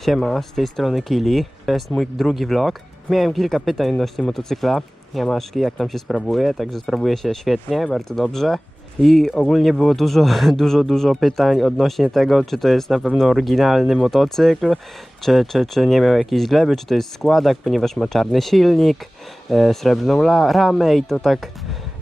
Siema, z tej strony Kili. To jest mój drugi vlog. Miałem kilka pytań odnośnie motocykla Yamaszki, jak tam się sprawuje, także sprawuje się świetnie, bardzo dobrze. I ogólnie było dużo, dużo, dużo pytań odnośnie tego, czy to jest na pewno oryginalny motocykl, czy, czy, czy nie miał jakiejś gleby, czy to jest składak, ponieważ ma czarny silnik, e, srebrną ramę i to tak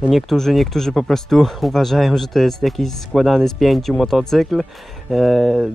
niektórzy, niektórzy po prostu uważają, że to jest jakiś składany z pięciu motocykl. E,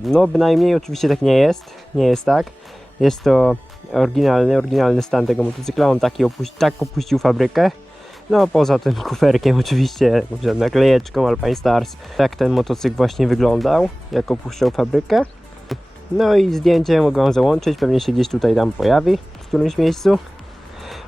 No bynajmniej oczywiście tak nie jest, nie jest tak. Jest to oryginalny, oryginalny stan tego motocykla, on taki opuści, tak opuścił fabrykę. No poza tym kuferkiem oczywiście, naklejeczką Alpine Stars. Tak ten motocykl właśnie wyglądał, jak opuszczał fabrykę. No i zdjęcie mogę wam załączyć, pewnie się gdzieś tutaj tam pojawi w którymś miejscu.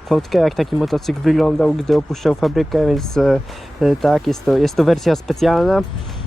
Fotkę jak taki motocykl wyglądał, gdy opuszczał fabrykę, więc e, e, tak, jest to, jest to wersja specjalna,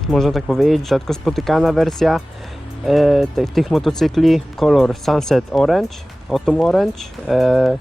można tak powiedzieć, rzadko spotykana wersja e, te, tych motocykli. Kolor Sunset Orange, Autumn Orange. E,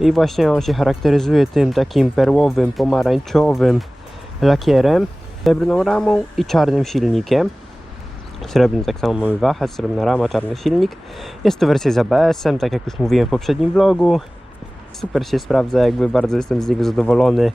I właśnie on się charakteryzuje tym takim perłowym, pomarańczowym lakierem, srebrną ramą i czarnym silnikiem. Srebrny tak samo mamy wahacz, srebrna rama, czarny silnik. Jest to wersja z ABS-em, tak jak już mówiłem w poprzednim vlogu. Super się sprawdza, jakby bardzo jestem z niego zadowolony.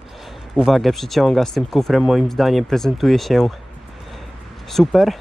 Uwagę przyciąga, z tym kufrem moim zdaniem prezentuje się super.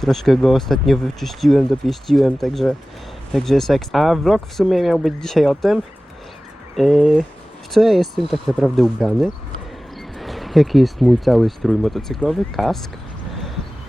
Troszkę go ostatnio wyczyściłem, dopieściłem, także, także ekstra. A vlog w sumie miał być dzisiaj o tym, yy, w co ja jestem tak naprawdę ubrany. Jaki jest mój cały strój motocyklowy, kask.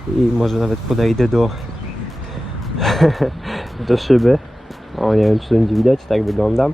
I może nawet podejdę do, do szyby. O, nie wiem czy będzie widać, tak wyglądam.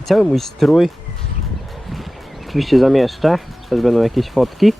I cały mój strój oczywiście zamieszczę, też będą jakieś fotki.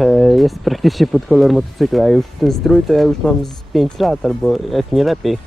E, Jest praktycznie pod kolor motocykla. Już ten strój to ja już mam z 5 lat, albo jak nie lepiej.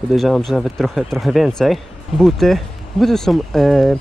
Podejrzewam, że nawet trochę, trochę więcej. Buty. Buty są e,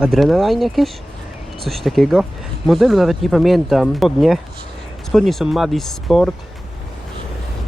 Adrenaline jakieś? Coś takiego. Modelu nawet nie pamiętam. Spodnie. Spodnie są Madis Sport.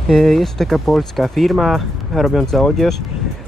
E, Jest to taka polska firma robiąca odzież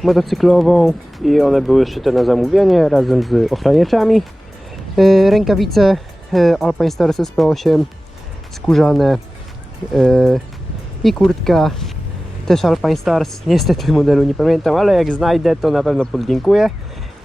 motocyklową i one były szyte na zamówienie razem z ochraniaczami. E, Rękawice e, Alpine Stars SP8 skórzane e, i kurtka też Alpine Stars. Niestety modelu nie pamiętam, ale jak znajdę to na pewno podlinkuję.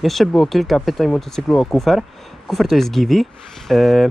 Jeszcze było kilka pytań motocyklu o kufer. Kufer to jest Givi. E,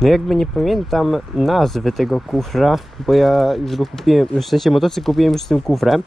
no jakby nie pamiętam nazwy tego kufra, bo ja już go kupiłem, już w sensie motocykl kupiłem już z tym kufrem,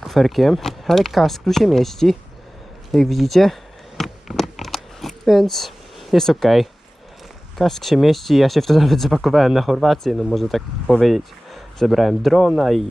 kuferkiem, ale kask tu się mieści, jak widzicie, więc jest ok. Kask się mieści, ja się w to nawet zapakowałem na Chorwację, no może tak powiedzieć. Zebrałem drona i,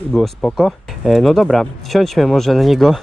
było spoko. E, no dobra, wsiądźmy może na niego,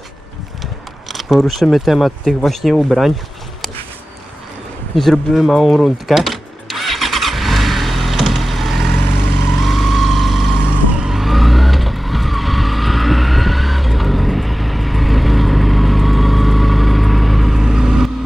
poruszymy temat tych właśnie ubrań i zrobimy małą rundkę.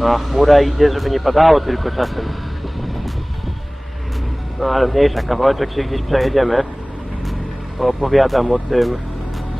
A chmura idzie, żeby nie padało tylko czasem. No ale mniejsza, kawałeczek się gdzieś przejedziemy. Opowiadam o tym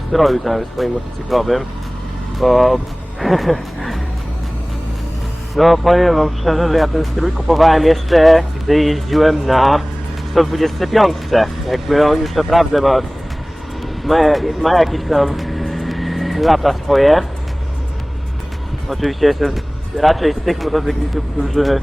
stroju całym swoim motocyklowym, bo no powiem wam szczerze, że ja ten strój kupowałem jeszcze, gdy jeździłem na 125. Jakby on już naprawdę ma, ma, ma jakieś tam lata swoje. Oczywiście jestem raczej z tych motocyklistów, którzy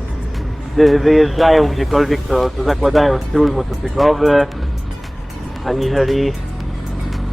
gdy wyjeżdżają gdziekolwiek, to, to zakładają strój motocyklowy, aniżeli,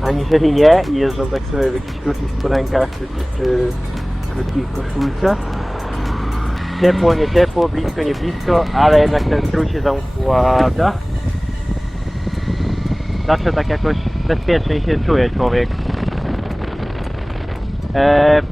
aniżeli nie i jeżdżą tak sobie w jakichś krótkich spodenkach czy, czy, czy krótkich koszulce. Ciepło, nie ciepło, blisko, nie blisko, ale jednak ten strój się zakłada. Zawsze tak jakoś bezpieczniej się czuje człowiek. Eee,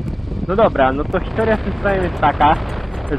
no dobra, no to historia z tym strojem jest taka,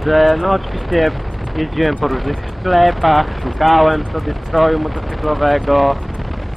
że no oczywiście jeździłem po różnych sklepach, szukałem sobie stroju motocyklowego.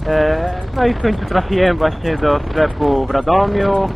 Eee, no i w końcu trafiłem właśnie do sklepu w Radomiu.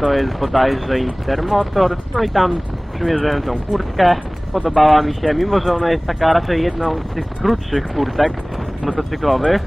To jest bodajże Intermotor. No i tam przymierzyłem tą kurtkę. Podobała mi się, mimo że ona jest taka raczej jedną z tych krótszych kurtek motocyklowych.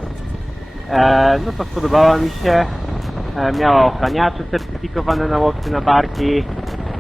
E, no to spodobała mi się. E, miała ochraniacze certyfikowane na łokcie, na barki,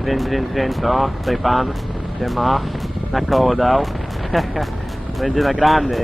więc, więc, więc, o, tutaj pan się ma, na koło dał. Będzie nagrany,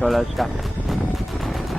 koleżka.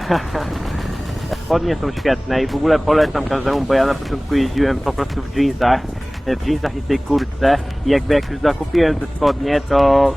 Spodnie są świetne i w ogóle polecam każdemu, bo ja na początku jeździłem po prostu w jeansach, w jeansach i tej kurtce i jakby jak już zakupiłem te spodnie, to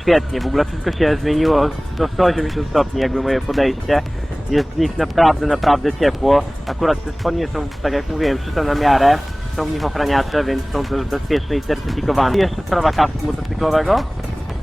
świetnie, w ogóle wszystko się zmieniło do 180 stopni, jakby moje podejście. Jest w nich naprawdę, naprawdę ciepło. Akurat te spodnie są, tak jak mówiłem, szyte na miarę. Są w nich ochraniacze, więc są też bezpieczne i certyfikowane. I jeszcze sprawa kasku motocyklowego.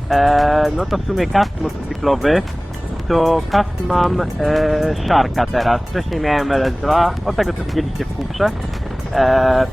Eee, no to w sumie kask motocyklowy to kask mam e, Sharka teraz. Wcześniej miałem LS2, od tego co widzieliście w kuprze. E,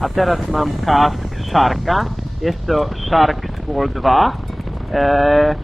a teraz mam kask Sharka. Jest to Shark Squall 2. E,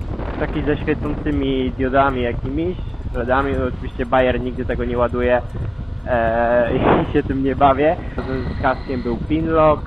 taki ze świecącymi diodami jakimiś, LEDami. Oczywiście Bayer nigdy tego nie ładuje e, i się tym nie bawię. Z kaskiem był Pinlock,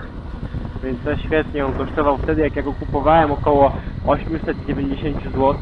więc to świetnie. On kosztował wtedy, jak ja go kupowałem, około 890 zł.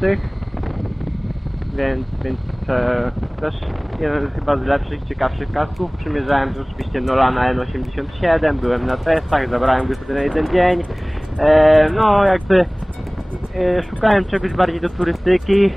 Więc, więc e, też jeden chyba z lepszych, ciekawszych kasków. Przymierzałem też oczywiście Nolana N87, byłem na testach, zabrałem go sobie na jeden dzień. E, no jakby e, szukałem czegoś bardziej do turystyki,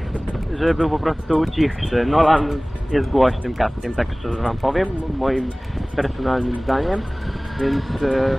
żeby był po prostu cichszy. Nolan jest głośnym kaskiem, tak szczerze wam powiem, moim personalnym zdaniem, więc e,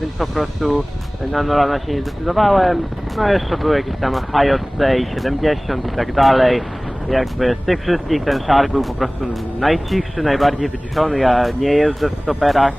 więc po prostu na Nolana się nie zdecydowałem. No jeszcze były jakieś tam HJC i 70 i tak dalej. Jakby z tych wszystkich ten Shark był po prostu najcichszy, najbardziej wyciszony. Ja nie jeżdżę w stoperach,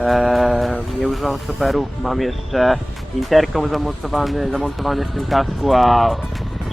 eee, nie używam stoperów. Mam jeszcze interkom zamontowany, zamontowany w tym kasku, a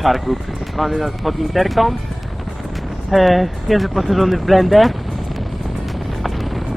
Shark był przystosowany pod interkom. Eee, jest wyposażony w blendę,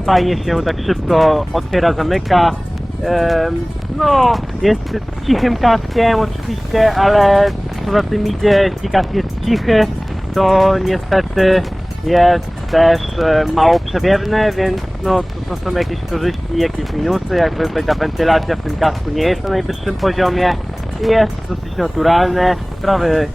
fajnie się tak szybko otwiera, zamyka. Em, No, jest cichym kaskiem oczywiście, ale co za tym idzie, jeśli kask jest cichy, to niestety jest też e, mało przewiewny, więc no to, to są jakieś korzyści jakieś minusy, jakby ta wentylacja w tym kasku nie jest na najwyższym poziomie jest dosyć naturalne. Sprawy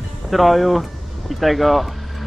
stroju i tego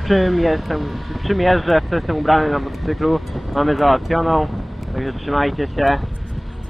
czym jestem, czym jeżdżę, w co jestem ubrany na motocyklu mamy załatwioną, także trzymajcie się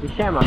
i siema.